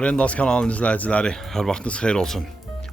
Arendas kanalının izləyiciləri, hər vaxtınız xeyir olsun.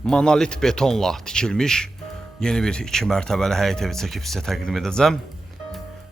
Monolit betonla tikilmiş yeni bir 2 mərtəbəli həyət evi çəkib sizə təqdim edəcəm.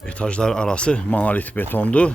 Etajlar arası monolit betondur.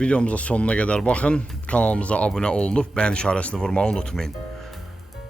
Videomuza sonuna qədər baxın. Kanalımıza abunə olunub bəyən işarəsini vurmağı unutmayın.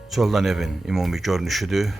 Çöldən evin ümumi görünüşüdür.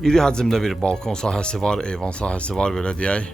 İri həcmdə bir balkon sahəsi var, eyvan sahəsi var belə deyək.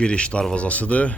Giriş darvazasıdır.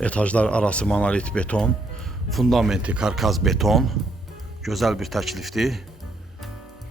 Etajlar arası monolit beton, fundamenti karkaz beton. Gözəl bir təklifdir.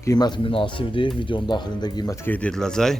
Qiymət münasibdir. Videonun daxilində qiymət qeyd ediləcək.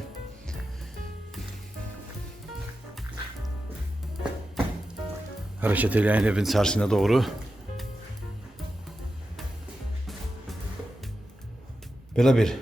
Hərəkət eləyən evin içərisinə doğru. Belə bir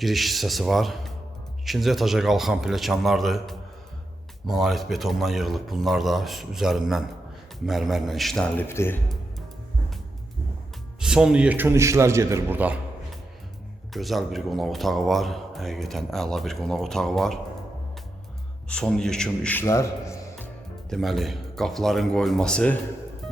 giriş hissəsi var. İkinci etaja qalxan pilləkənlardır. Monolit betondan yığılıb bunlar da üzərindən mərmərlə işlənilibdir. Son yekun işlər gedir burada. Gözəl bir qonaq otağı var. Həqiqətən əla bir qonaq otağı var. Son yekun işlər deməli qapıların qoyulması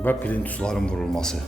və plintusların vurulması.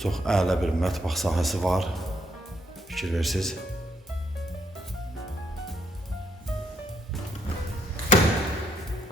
Çox əla bir mətbəx sahəsi var. Fikir versiz.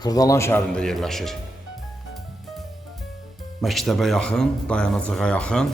Xırdalan şəhərində yerləşir. Məktəbə yaxın, dayanacağa yaxın,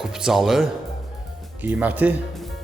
Kupcalı, qiyməti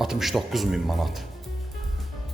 69 min manat.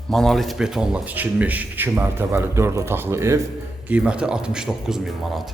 Monolit betonla tikilmiş 2 mərtəbəli 4 otaqlı ev qiyməti 69 min manat.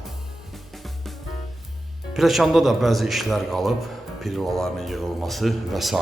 Pilləkanda da bəzi işlər qalıb, prilaların yığılması və s.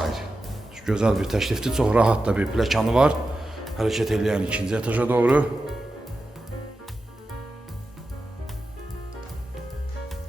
Gözəl bir təklifdir, çox rahat da bir pilləkanı var. Hərəkət edən ikinci etaja doğru.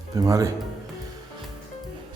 Deməli,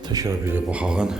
təkrar bir baxağın.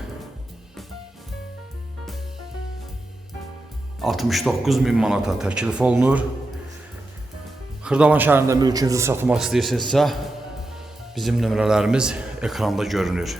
69 min manata təklif olunur. Xırdalan şəhərində mülkünüzü satmaq istəyirsinizsə, bizim nömrələrimiz ekranda görünür.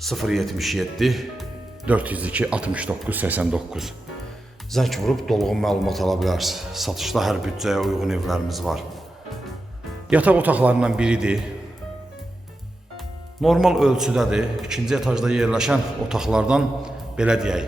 077 402 69 89 Zəng vurub dolğun məlumat ala bilərsiniz. Satışda hər büdcəyə uyğun evlərimiz var. Yataq otaqlarından biridir. Normal ölçüdədir. İkinci etajda yerləşən otaqlardan belə deyək,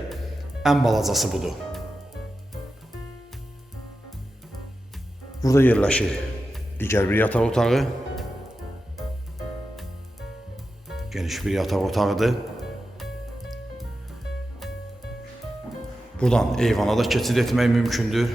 ən balacası budur. Burada yerləşir digər bir yataq otağı. Geniş bir yataq otağıdır. Buradan eyvana da keçid etmək mümkündür.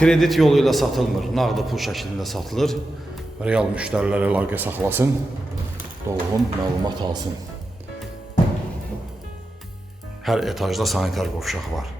Kredit yolu ilə satılmır, nağdı pul şəklində satılır. Real müştərilər əlaqə saxlasın, dolğun məlumat alsın. Hər etajda sanitar qovşaq var.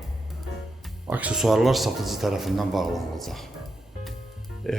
Aksesuarlar satıcı tərəfindən bağlanılacaq.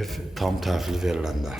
Ev tam təhvil veriləndə.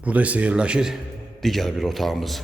Burada isə yerləşir digər bir otağımız.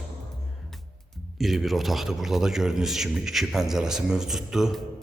İri bir otaqdır. Burada da gördüyünüz kimi iki pəncərəsi mövcuddur.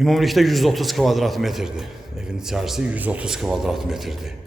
Ümumilikdə 130 kvadrat metrdir. Evin içərisi 130 kvadrat metrdir.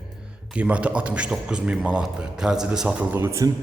Qiyməti 69 min manatdır. Təcili satıldığı üçün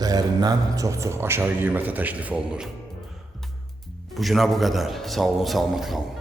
dəyərindən çox-çox aşağı qiymətə təklif olunur. Bu günə bu qədər. Sağ olun, salamat qalın.